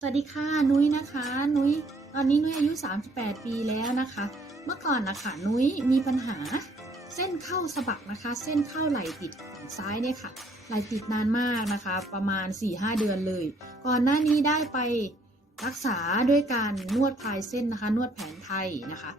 สวัสดีค่ะนุ้ยนะคะ นุ้ยตอนนี้นุ้ยอายุ 38 ปีแล้วนะคะ เมื่อก่อนนะคะนุ้ยมีปัญหาเส้นเข้าสะบักนะคะ เส้นเข้าไหล่ติดฝั่งซ้ายเนี่ยค่ะ ไหล่ติดนานมากนะคะ ประมาณ 4-5 เดือนเลย ก่อนหน้านี้ได้ไปรักษาด้วยการนวดพายเส้นนะคะ นวดแผนไทยนะคะ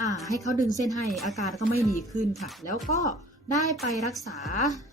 อ่าให้เขาดึงเส้นให้อาการก็ไม่ดีขึ้นค่ะ แล้วก็ได้ไปรักษา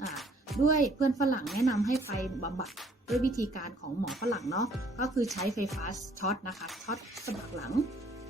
อ่า ด้วยเพื่อนฝรั่งแนะนำให้ไปบำบัดด้วยวิธีการของหมอฝรั่งเนาะก็คือใช้ไฟฟ้าช็อตนะคะช็อตสะบักหลัง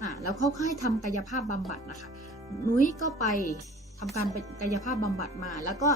อ่าแล้วเขาให้ทำกายภาพบำบัดนะคะนุ้ยก็ไปทำการกายภาพบำบัดมา แล้วก็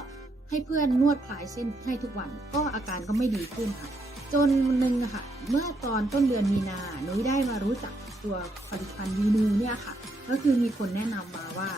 ให้เพื่อนนวดพลายเส้นให้ทุกวัน ก็อาการก็ไม่ดีขึ้นค่ะ จนวันหนึ่งค่ะ เมื่อตอนต้นเดือนมีนานุ้ยได้มารู้จักตัวผลิตภัณฑ์วีนูเนี่ยค่ะ ก็คือมีคนแนะนำมาว่า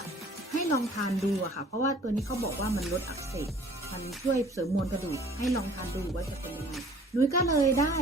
ให้ลองทานดูอะค่ะ เพราะว่าตัวนี้เขาบอกว่ามันลดอักเสบมันช่วยเสริมมวลกระดูกให้ลองทานดูว่าจะเป็นยังไงนุ้ยก็เลยได้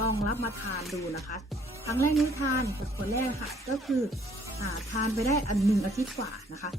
ลองรับมาทานดูนะคะครั้งแรกนุ้ยทานคนแรกค่ะ ก็คืออทานไปได้อันหนึ่งอาทิตย์กว่านะคะ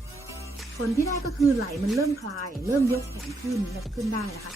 ผลที่ได้ก็คือไหลมันเริ่มคลาย เริ่มยกแขนขึ้นและขึ้นได้นะคะ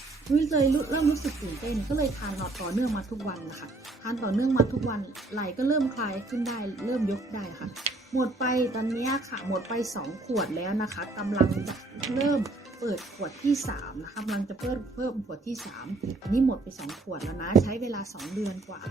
เลยรู้เริ่มรู้สึกตื่นเต้นก็เลยทานต่อเนื่องมาทุกวันนะคะทานต่อเนื่องมาทุกวันไหลก็เริ่มคลายขึ้นได้ เริ่มยกได้ค่ะ หมดไปตอนนี้ค่ะ หมดไป 2 ขวดแล้วนะคะกำลังจะเริ่มเปิดขวดที่3นะคะกำลังจะเพิ่มเพิ่มขวดที่ 3 อันนี้หมดไป 2 ขวดแล้วนะ ใช้เวลา 2 เดือนกว่า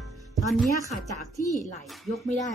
ตอนนี้ค่ะจากที่ไหลยกไม่ได้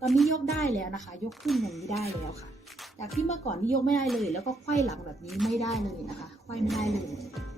ตอนนี้ยกได้แล้วนะคะ ยกขึ้นอย่างนี้ได้แล้วค่ะ จากที่เมื่อก่อนที่ยกไม่ได้เลย แล้วก็ไขว้หลังแบบนี้ไม่ได้เลยนะคะไขว้ไม่ได้เลย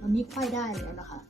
ตอนนี้ไขว้ได้แล้วนะคะ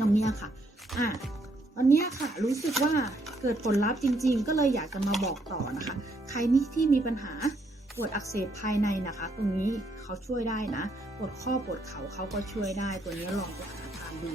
ตรงเนี้ยค่ะอะตอนเนี้ยค่ะรู้สึกว่าเกิดผลลัพธ์จริง ๆ ก็เลยอยากจะมาบอกต่อนะคะ ใครนี่ที่มีปัญหาปวดอักเสบภายในนะคะ ตรงนี้เขาช่วยได้นะปวดข้อปวดเข่าเขาก็ช่วยได้ ตัวนี้ลองไปหาทานดู